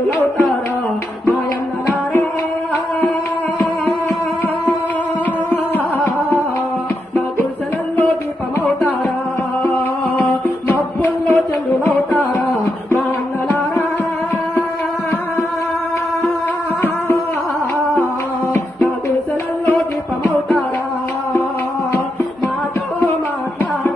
ಲಾವುತಾರ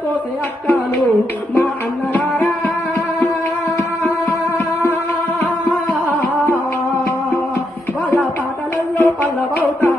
కోసే అక్కలు మా అన్నారా వాళ్ళ పాటలలో పల్లవవుతా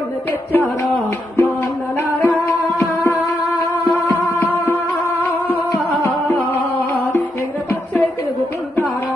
రోజు తెచ్చారా మా అన్నలారా ఎగిరపచ్చై తిరుగుతుంటారా?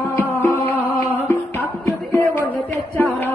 పక్కకి ఏ తెచ్చారా?